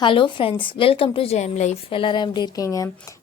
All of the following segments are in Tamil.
Hello friends welcome to Jayam life எல்லோரும் எப்படி இருக்கீங்க?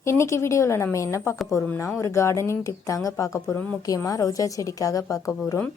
இன்றைக்கி வீடியோவில் நம்ம என்ன பார்க்க போகிறோம்னா ஒரு கார்டனிங் டிப் தாங்க பார்க்க போகிறோம் முக்கியமாக ரோஜா செடிக்காக பார்க்க போகிறோம்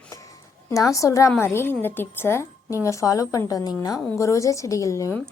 நான் சொல்கிற மாதிரி இந்த டிப்ஸை நீங்கள் ஃபாலோ பண்ணிட்டு வந்தீங்கன்னா உங்கள் ரோஜா செடிகள்லையும்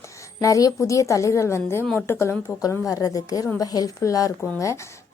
நிறைய புதிய தளிர்கள் வந்து மொட்டுக்களும் பூக்களும் வர்றதுக்கு ரொம்ப ஹெல்ப்ஃபுல்லாக இருக்குங்க.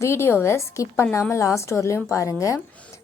வீடியோவை ஸ்கிப் பண்ணாமல் லாஸ்ட் வரலையும் பாருங்கள்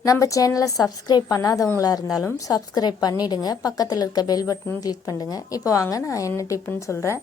நம்ம சேனலை சப்ஸ்கிரைப் பண்ணாதவங்களா இருந்தாலும் சப்ஸ்கிரைப் பண்ணிவிடுங்க பக்கத்தில் இருக்க பெல் பட்டனும் கிளிக் பண்ணுங்க. இப்போ வாங்க நான் என்ன டிப்புன்னு சொல்கிறேன்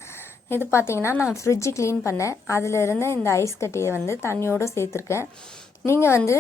இது பார்த்தீங்கன்னா நான் ஃப்ரிட்ஜு க்ளீன் பண்ணேன். அதில் இருந்த இந்த ஐஸ் கட்டியை வந்து தண்ணியோடு சேர்த்துருக்கேன். நீங்கள் வந்து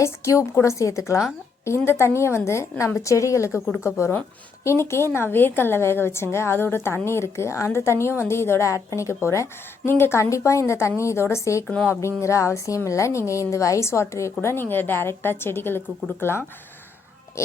ஐஸ் க்யூப் கூட சேர்த்துக்கலாம். இந்த தண்ணியை வந்து நம்ம செடிகளுக்கு கொடுக்க போகிறோம் இன்றைக்கி நான் வேர்க்கல்ல வேக வச்சுங்க. அதோட தண்ணி இருக்குது அந்த தண்ணியும் வந்து இதோட ஆட் பண்ணிக்க போகிறேன் நீங்கள் கண்டிப்பாக இந்த தண்ணி இதோட சேர்க்கணும் அப்படிங்கிற அவசியம் இல்லை. நீங்கள் இந்த ஐஸ் வாட்டரையே கூட நீங்கள் டைரெக்டாக செடிகளுக்கு கொடுக்கலாம்.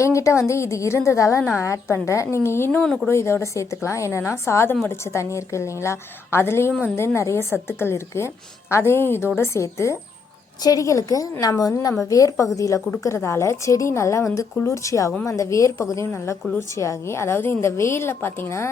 என்கிட்ட வந்து இது இருந்ததால் நான் ஆட் பண்ணுறேன் நீங்கள் இன்னொன்று கூட இதோட சேர்த்துக்கலாம். என்னென்னா சாதம் வடித்த தண்ணி இருக்குது இல்லைங்களா? அதுலேயும் வந்து நிறைய சத்துக்கள் இருக்குது அதையும் இதோட சேர்த்து செடிகளுக்கு நம்ம வந்து நம்ம வேர் பகுதியில் கொடுக்கறதால செடி நல்லா வந்து குளிர்ச்சியாகும். அந்த வேர் பகுதியும் நல்லா குளிர்ச்சியாகி அதாவது இந்த வெயிலில் பார்த்தீங்கன்னா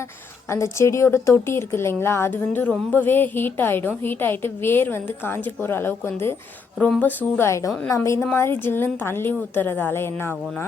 அந்த செடியோட தொட்டி இருக்குது இல்லைங்களா அது வந்து ரொம்பவே ஹீட் ஆகிடும் ஹீட் ஆகிட்டு வேர் வந்து காஞ்சி போகிற அளவுக்கு வந்து ரொம்ப சூடாகிடும் நம்ம இந்த மாதிரி ஜில்லுன்னு தண்ணி ஊற்றுறதால என்ன ஆகும்னா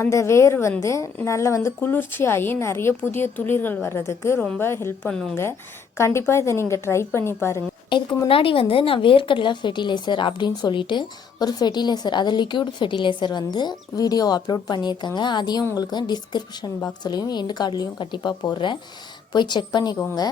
அந்த வேர் வந்து நல்லா வந்து குளிர்ச்சியாகி நிறைய புதிய துளிர்கள் வர்றதுக்கு ரொம்ப ஹெல்ப் பண்ணுங்க. கண்டிப்பாக இதை நீங்கள் ட்ரை பண்ணி பாருங்கள் இதுக்கு முன்னாடி வந்து நான் வேர்க்கடலை ஃபெர்டிலைசர் அப்படின்னு சொல்லிட்டு ஒரு ஃபெர்டிலைசர் அது லிக்யூட் ஃபெர்டிலைசர் வந்து வீடியோ அப்லோட் பண்ணியிருக்கேங்க. அதையும் உங்களுக்கு டிஸ்கிரிப்ஷன் பாக்ஸ்லையும் எண்டு கார்ட்லேயும் கண்டிப்பாக போடுறேன். போய் செக் பண்ணிக்கோங்க.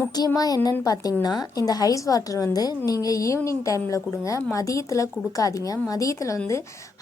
முக்கியமாக என்னன்னு பார்த்தீங்கன்னா இந்த ஹைஸ் வாட்டர் வந்து நீங்கள் ஈவினிங் டைமில் கொடுங்க. மதியத்தில் கொடுக்காதீங்க. மதியத்தில் வந்து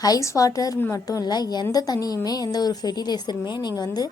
ஹைஸ் வாட்டர் மட்டும் இல்லை எந்த தண்ணியுமே எந்த ஒரு ஃபெர்டிலைசருமே நீங்கள் வந்து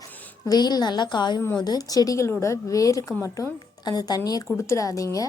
வெயில் நல்லா காயும் போது செடிகளோட வேருக்கு மட்டும் அந்த தண்ணியை கொடுத்துடாதீங்க.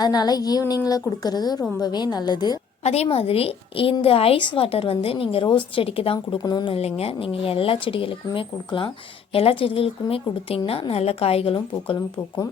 அதனால் ஈவினிங்கில் கொடுக்கறது ரொம்பவே நல்லது. அதே மாதிரி இந்த ஐஸ் வாட்டர் வந்து நீங்கள் ரோஸ் செடிக்கு தான் கொடுக்கணும்னு இல்லைங்க. நீங்கள் எல்லா செடிகளுக்குமே கொடுக்கலாம். எல்லா செடிகளுக்குமே கொடுத்தீங்கன்னா நல்ல காய்களும் பூக்களும் பூக்கும்.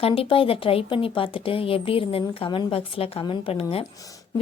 கண்டிப்பாக இதை ட்ரை பண்ணி பார்த்துட்டு எப்படி இருந்ததுன்னு கமெண்ட் பாக்ஸில் கமெண்ட் பண்ணுங்கள்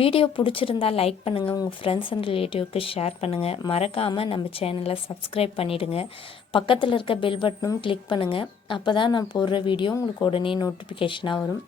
வீடியோ பிடிச்சிருந்தா லைக் பண்ணுங்கள் உங்கள் ஃப்ரெண்ட்ஸ் அண்ட் ரிலேட்டிவ்க்கு ஷேர் பண்ணுங்கள் மறக்காமல் நம்ம சேனலை சப்ஸ்கிரைப் பண்ணிவிடுங்க பக்கத்தில் இருக்க பெல் பட்டனும் கிளிக் பண்ணுங்கள் அப்போ தான் நான் போடுற வீடியோ உங்களுக்கு உடனே நோட்டிஃபிகேஷனாக வரும்.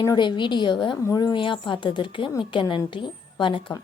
என்னுடைய வீடியோவை முழுமையாக பார்த்ததற்கு மிக்க நன்றி. வணக்கம்.